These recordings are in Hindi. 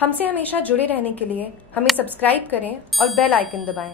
हमसे हमेशा जुड़े रहने के लिए हमें सब्सक्राइब करें और बेल आइकन दबाएँ।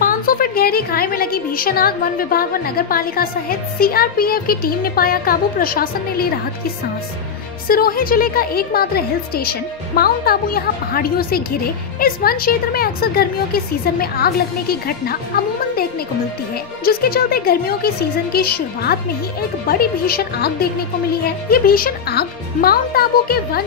500 फीट गहरी खाई में लगी भीषण आग वन विभाग व नगर पालिका सहित सीआरपीएफ की टीम ने पाया काबू प्रशासन ने ली राहत की सांस सिरोही ज़िले का एकमात्र हिल स्टेशन, माउंट आबू यहाँ पहाड़ियों से घिरे। इस वन क्षेत्र में अक्सर गर्मियों के सीज़न में आग लगने की घटना अमूमन देखने को मिलती है, जिसके चलते गर्मियों के सीज़न की शुरुआत में ही एक बड़ी भीषण आग देखने को मिली है। ये भीषण आग माउंट आबू के वन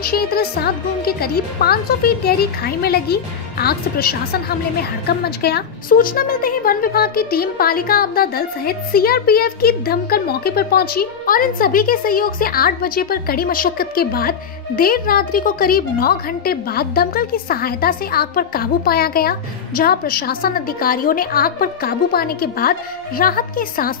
क्षेत्र सात घूम के करीब 500 फीट गहरी खाई में लगी। आग से प्रशासन हमले में हड़कम मच गया। सूचना मिलते ही वन विभाग की टीम पालिका आपदा दल सहित सीआरपीएफ की दमकल मौके पर पहुँची और इन सभी के सहयोग से 8 बजे पर कड़ी मशक्कत के बाद देर रात्रि को करीब 9 घंटे बाद दमकल की सहायता से आग पर काबू पाया गया, जहाँ प्रशासन अधिकारियों ने आग पर काबू पाने के बाद राहत की सांस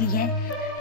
ली है।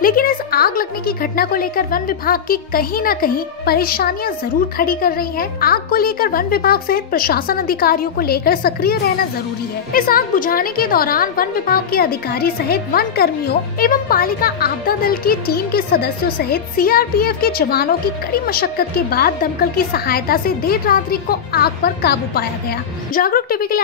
लेकिन इस आग लगने की घटना को लेकर वन विभाग की कहीं न कहीं परेशानियाँ ज़रूर खड़ी कर रही हैं। आग को लेकर वन विभाग सहित प्रशासन अधिकारियों को लेकर सक्रिय रहना ज़रूरी है। इस आग बुझाने के दौरान वन विभाग के अधिकारी सहित वन कर्मियों एवं पालिका आपदा दल की टीम के सदस्यों सहित सीआरपीएफ के जवानों की कड़ी मशक्कत के बाद दमकल की सहायता से देर रात्रि को आग पर काबू पाया गया। जागरूक टीवी के लिए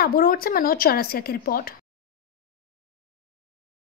आबू रोड से मनोज चौरसिया की रिपोर्ट।